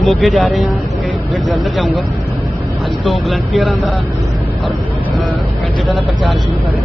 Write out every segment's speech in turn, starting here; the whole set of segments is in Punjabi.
ਅੱਜ ਮੋਗੇ ਜਾ ਰਹੇ ਹਾਂ ਕਿ ਫਿਰ ਜਲੰਧਰ ਜਾਊਂਗਾ। ਅੱਜ ਤੋਂ ਵਲੰਟੀਅਰਾਂ ਦਾ ਔਰ ਕੈਂਡੀਡੇਟਾਂ ਦਾ ਪ੍ਰਚਾਰ ਸ਼ੁਰੂ ਕਰੇ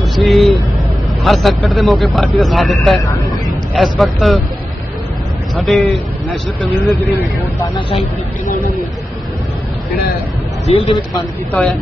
ਤੁਸੀਂ ਹਰ ਸੰਕਟ ਦੇ ਮੌਕੇ ਪਾਰਟੀ ਦਾ ਸਾਥ ਦਿੱਤਾ ਹੈ। ਇਸ ਵਕਤ ਸਾਡੇ ਨੈਸ਼ਨਲ ਕਨਵੀਨਰ ਜਿਹੜੇ ਰਿਪੋਰਟ ਤਾਨਾਸ਼ਾਹੀ ਤਰੀਕੇ ਨਾਲ ਉਹਨਾਂ ਨੂੰ ਜਿਹੜਾ ਜੇਲ੍ਹ ਦੇ ਵਿੱਚ ਬੰਦ ਕੀਤਾ ਹੋਇਆ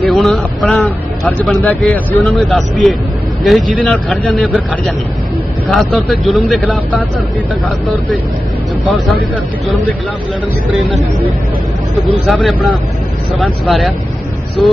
ਤੇ ਹੁਣ ਆਪਣਾ ਫਰਜ਼ ਬਣਦਾ ਕਿ ਅਸੀਂ ਉਹਨਾਂ ਨੂੰ ਇਹ ਦੱਸ ਦਈਏ ਕਿ ਅਸੀਂ ਜਿਹਦੇ ਨਾਲ ਖੜ ਜਾਂਦੇ ਹਾਂ, ਫਿਰ ਖੜ ਜਾਂਦੇ ਹਾਂ। ਖਾਸ ਤੌਰ ਤੇ ਜ਼ੁਲਮ ਦੇ ਖਿਲਾਫ ਤਾਂ ਧਰਤੀ ਤਾਂ ਖਾਸ ਤੌਰ ਤੇ ਚਮਕੌਰ ਸਾਹਿਬ ਦੀ ਧਰਤੀ ਜ਼ੁਲਮ ਦੇ ਖਿਲਾਫ ਲੜਨ ਦੀ ਪ੍ਰੇਰਨਾ ਦਿੱਤੀ ਹੈ ਤੇ ਗੁਰੂ ਸਾਹਿਬ ਨੇ ਆਪਣਾ ਸਰਬੰਸ ਸਵਾਰਿਆ ਸੋ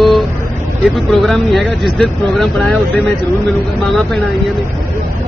ਇਹ ਕੋਈ ਪ੍ਰੋਗਰਾਮ ਨਹੀਂ ਹੈਗਾ। ਜਿਸ ਦਿਨ ਪ੍ਰੋਗਰਾਮ ਬਣਾਇਆ, ਉਸ ਦਿਨ ਮੈਂ ਜ਼ਰੂਰ ਮਿਲੂੰਗਾ। ਮਾਵਾਂ ਭੈਣਾਂ ਆਈਆਂ ਨੇ।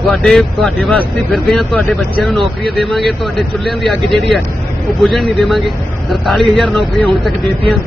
ਤੁਹਾਡੇ ਤੁਹਾਡੇ ਵਾਸਤੇ ਫਿਰਦੇ ਆ ਤੁਹਾਡੇ ਬੱਚਿਆਂ ਨੂੰ ਨੌਕਰੀਆਂ ਦੇਵਾਂਗੇ। ਤੁਹਾਡੇ ਚੁੱਲ੍ਹਿਆਂ ਦੀ ਅੱਗ ਜਿਹੜੀ ਹੈ, ਉਹ ਬੁਝਣ ਨਹੀਂ ਦੇਵਾਂਗੇ। 43000 ਨੌਕਰੀਆਂ ਹੁਣ ਤੱਕ ਦੇਤੀਆਂ।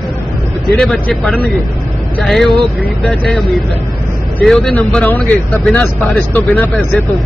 ਜਿਹੜੇ ਬੱਚੇ ਪੜਨਗੇ ਚਾਹੇ ਉਹ ਗਰੀਬ ਦਾ, ਚਾਹੇ ਅਮੀਰ ਦਾ, ਜੇ ਉਹਦੇ ਨੰਬਰ ਆਉਣਗੇ, ਤਾਂ ਬਿਨਾਂ ਸਿਫਾਰਿਸ਼ ਤੋਂ, ਬਿਨਾਂ ਪੈਸੇ ਤੋਂ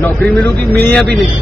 ਨੌਕਰੀ ਮਿਲੂਗੀ, ਮਿਲੀਆਂ ਵੀ ਨਹੀਂ।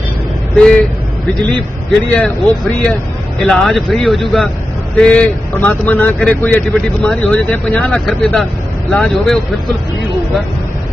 ਤੇ ਬਿਜਲੀ ਜਿਹੜੀ ਹੈ, ਉਹ ਫ੍ਰੀ ਹੈ, ਇਲਾਜ ਫ੍ਰੀ ਹੋ ਜਾਊਗਾ ਤੇ ਪਰਮਾਤਮਾ ਨਾ ਕਰੇ ਕੋਈ ਐਡੀ ਵੱਡੀ ਬਿਮਾਰੀ ਹੋ ਜਾਏ ਤੇ 50 ਲੱਖ ਰੁਪਏ ਦਾ ਇਲਾਜ ਹੋਵੇ, ਉਹ ਬਿਲਕੁਲ ਫ੍ਰੀ ਹੋਊਗਾ।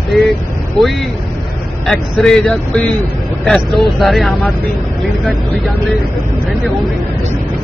ਤੇ ਕੋਈ ਐਕਸ-ਰੇ ਜਾਂ ਕੋਈ ਟੈਸਟ ਉਹ ਸਾਰੇ ਆਮ ਆਦਮੀ ਕਲੀਨਿਕਾਂ 'ਚ ਤੁਸੀਂ ਜਾਂਦੇ, ਰਹਿੰਦੇ ਹੋਵੋਗੇ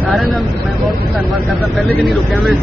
ਸਾਰਿਆਂ ਦਾ ਮੈਂ ਬਹੁਤ ਧੰਨਵਾਦ ਕਰਦਾ, ਪਹਿਲੇ ਕਿ ਨਹੀਂ ਰੁਕਿਆ ਮੈਂ।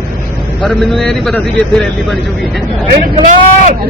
ਪਰ ਮੈਨੂੰ ਇਹ ਨਹੀਂ ਪਤਾ ਸੀ ਕਿ ਇੱਥੇ ਰੈਲੀ ਬਣ ਚੁੱਕੀ ਹੈ ਇਨਕਲਾਬ!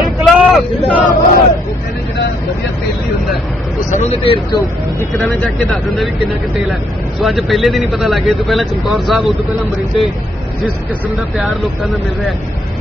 ਇਨਕਲਾਬ ਉਹ ਕਹਿੰਦੇ ਜਿਹੜਾ ਵਧੀਆ ਤੇਲ ਨਹੀਂ ਹੁੰਦਾ ਉਹ ਦੇ ਢੇਰ ਚੋਂ ਇੱਕ ਦਿਨ ਚੱਕ ਕੇ ਦੱਸ ਦਿੰਦਾ ਵੀ ਕਿੰਨਾ ਕੁ ਤੇਲ ਹੈ। ਸੋ ਅੱਜ ਪਹਿਲੇ ਦਿਨ ਹੀ ਪਤਾ ਲੱਗ ਗਿਆ ਤੋਂ ਪਹਿਲਾਂ ਚਮਕੌਰ ਸਾਹਿਬ, ਉਹ ਤੋਂ ਪਹਿਲਾਂ ਮਰਿੰਡੇ ਜਿਸ ਕਿਸਮ ਦਾ ਪਿਆਰ ਲੋਕਾਂ ਦਾ ਮਿਲ ਰਿਹਾ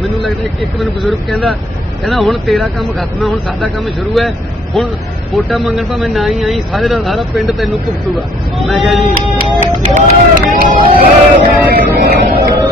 ਮੈਨੂੰ ਲੱਗਦਾ ਕਿ ਇੱਕ ਮੈਨੂੰ ਬਜ਼ੁਰਗ ਕਹਿੰਦਾ ਕਹਿੰਦਾ ਹੁਣ ਤੇਰਾ ਕੰਮ ਖਤਮ ਹੈ, ਹੁਣ ਸਾਡਾ ਕੰਮ ਸ਼ੁਰੂ ਹੈ, ਹੁਣ ਵੋਟਾਂ ਮੰਗਣ ਭਾਵੇਂ ਨਾ ਹੀ ਆਈ, ਸਾਰੇ ਦਾ ਸਾਰਾ ਪਿੰਡ ਤੈਨੂੰ ਭੁਗਤੂਗਾ। ਮੈਂ ਕਿਹਾ ਜੀ,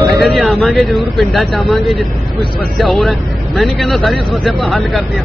ਮੈਂ ਕਿਹਾ ਜੀ ਆਵਾਂਗੇ ਜ਼ਰੂਰ, ਪਿੰਡਾਂ ਚ ਆਵਾਂਗੇ, ਜੇ ਕੋਈ ਸਮੱਸਿਆ ਹੋਰ ਹੈ। ਮੈਂ ਨਹੀਂ ਕਹਿੰਦਾ ਸਾਰੀਆਂ ਸਮੱਸਿਆ ਆਪਾਂ ਹੱਲ ਕਰਦੇ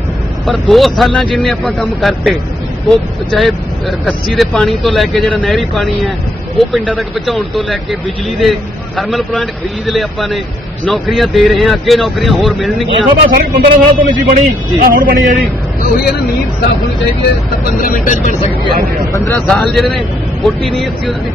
ਪਰ 2 ਸਾਲਾਂ ਜਿੰਨੇ ਆਪਾਂ ਕੰਮ ਕਰਤੇ ਉਹ ਚਾਹੇ ਕੱਸੀ ਦੇ ਪਾਣੀ ਤੋਂ ਲੈ ਕੇ ਜਿਹੜਾ ਨਹਿਰੀ ਪਾਣੀ ਹੈ ਉਹ ਪਿੰਡਾਂ ਤੱਕ ਪਹੁੰਚਾਉਣ ਤੋਂ ਲੈ ਕੇ ਬਿਜਲੀ ਦੇ ਥਰਮਲ ਪਲਾਂਟ ਖਰੀਦ ਲਏ ਆਪਾਂ ਨੇ ਨੌਕਰੀਆਂ ਦੇ ਰਹੇ ਹਾਂ ਅੱਗੇ ਨੌਕਰੀਆਂ ਹੋਰ ਮਿਲਣਗੀਆਂ। ਸਭਾ ਸੜਕ 15 ਸਾਲ ਤੋਂ ਨਹੀਂ ਸੀ ਬਣੀ। ਆ ਹੁਣ ਬਣੀ ਹੈ ਜੀ। ਉਹੀ ਹੈ ਨਾ ਨੀਂਦ ਸਾਫ਼ ਹੋਣੀ ਚਾਹੀਦੀ ਹੈ ਤਾਂ 15 ਮਿੰਟਾਂ 'ਚ ਬਣ ਸਕਦੀ ਹੈ। 15 ਸਾਲ ਜਿਹੜੇ ਨੇ ਮੋਟੀ ਨੀਂਦ ਸੀ ਉਹਨਾਂ ਦੀ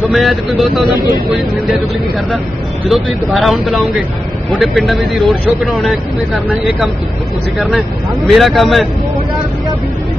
ਸੋ ਮੈਂ ਅੱਜ ਕੋਈ ਬਹੁਤਾ ਉਹਨਾਂ ਨੂੰ ਕੋਈ ਨਿੰਦਿਆ ਚੁਗਲੀ ਨਹੀਂ ਕਰਦਾ। ਜਦੋਂ ਤੁਸੀਂ ਦੁਬਾਰਾ ਹੁਣ ਬੁਲਾਓਗੇ ਤੁਹਾਡੇ ਪਿੰਡਾਂ ਵਿੱਚ ਦੀ ਰੋਡ ਸ਼ੋਅ ਕਢਾਉਣਾ ਹੈ ਕਿਵੇਂ ਕਰਨਾ ਹੈ ਇਹ ਕੰਮ ਤੁਸੀਂ ਕਰਨਾ ਹੈ। ਮੇਰਾ ਕੰਮ ਹੈ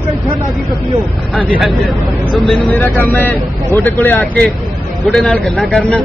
2000 ਰੁਪਿਆ ਬਿਜਲੀ ਕੱਟਿਓ ਹਾਂਜੀ ਹਾਂਜੀ। ਸੋ ਮੈਨੂੰ ਮੇਰਾ ਕੰਮ ਹੈ ਤੁਹਾਡੇ ਕੋਲੇ ਆ ਕੇ ਤੁਹਾਡੇ ਨਾਲ ਗੱਲਾਂ ਕਰਨਾ।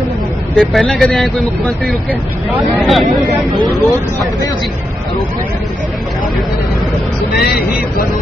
ਤੇ ਪਹਿਲਾਂ ਕਦੇ ਆਏ ਕੋਈ ਮੁੱਖ ਮੰਤਰੀ ਰੁਕੇ? ਰੋਕ ਸਕਦੇ ਹੋ ਜੀ ਰੋਕ। ਮੈਂ ਹੀ ਤੁਹਾਨੂੰ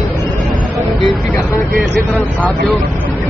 ਬੇਨਤੀ ਕਰਦਾ ਕਿ ਇਸੇ ਤਰ੍ਹਾਂ ਸਾਥ ਦਿਓ।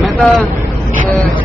ਮੈਂ ਤਾਂ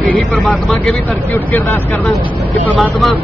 ਇਹੀ ਪ੍ਰਮਾਤਮਾ ਅੱਗੇ ਵੀ ਧਰਤੀ ਉੱਠ ਕੇ ਅਰਦਾਸ ਕਰਦਾ ਕਿ ਪ੍ਰਮਾਤਮਾ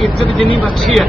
ਇੱਜ਼ਤ ਜਿੰਨੀ ਬਖਸ਼ੀ ਹੈ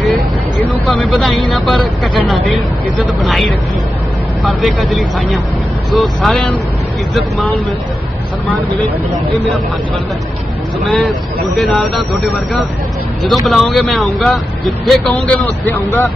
ਇਹ ਇਹਨੂੰ ਭਾਵੇਂ ਵਧਾਈ ਨਾ ਪਰ ਘਟਣ ਨਾ ਦੇ ਇੱਜ਼ਤ ਬਣਾਈ ਰੱਖੀ। ਪਰਦੇ ਕਜਲੀ ਸਾਈਆਂ ਸੋ ਸਾਰਿਆਂ ਨੂੰ ਇੱਜ਼ਤ ਮਾਨ ਸਨਮਾਨ ਮਿਲੇ। ਇਹ ਮੇਰਾ ਫਰਜ਼ ਬਣਦਾ। ਸੋ ਮੈਂ ਤੁਹਾਡੇ ਨਾਲ ਦਾ, ਤੁਹਾਡੇ ਵਰਗਾ, ਜਦੋਂ ਬੁਲਾਓਗੇ ਮੈਂ ਆਉਂਗਾ ਜਿੱਥੇ ਕਹੋਗੇ ਮੈਂ ਉੱਥੇ ਆਉਂਗਾ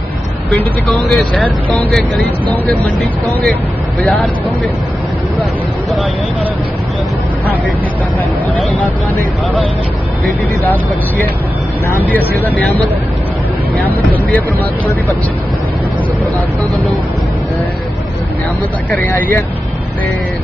ਪਿੰਡ 'ਚ ਕਹੋਗੇ, ਸ਼ਹਿਰ 'ਚ ਕਹੋਗੇ, ਗਲੀ 'ਚ ਕਹੋਗੇ, ਮੰਡੀ 'ਚ ਕਹੋਗੇ, ਬਾਜ਼ਾਰ 'ਚ ਕਹੋਗੇ। ਹਾਂ ਬੇਟੀ ਕਰਨਾ ਪਰਮਾਤਮਾ ਨੇ ਬੇਟੀ ਦੀ ਦਾਤ ਬਖਸ਼ੀ ਹੈ। ਨਾਮ ਦੀ ਅਸੀਂ ਦਾ ਨਿਆਮਤ। ਨਿਆਮਤ ਹੁੰਦੀ ਹੈ ਪਰਮਾਤਮਾ ਦੀ ਬਖਸ਼ ਸੋ ਪਰਮਾਤਮਾ ਵੱਲੋਂ ਅਹ, ਨਿਆਮਤ ਆ ਘਰੇ ਆਈ ਹੈ ਤੇ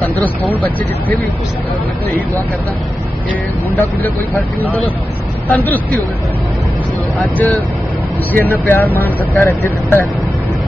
ਤੰਦਰੁਸਤ ਹੋਣ ਬੱਚੇ ਜਿੱਥੇ ਵੀ ਅਹ, ਮੈਂ ਤਾਂ ਇਹੀ ਦੁਆ ਕਰਦਾ ਕਿ ਮੁੰਡਾ ਕੁੜੀ ਦਾ ਕੋਈ ਫ਼ਰਕ ਨਹੀਂ ਹੁੰਦਾ ਬਸ ਤੰਦਰੁਸਤੀ ਹੋਵੇ। ਅੱਜ ਤੁਸੀਂ ਇੰਨਾ ਪਿਆਰ ਮਾਣ ਸਤਿਕਾਰ ਇੱਥੇ ਦਿੱਤਾ ਹੈ।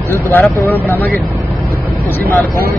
ਜਦੋਂ ਦੁਬਾਰਾ ਪ੍ਰੋਗਰਾਮ ਬਣਾਵਾਂਗੇ ਤੁਸੀਂ ਮਾਲਕ ਹੋਣਗੇ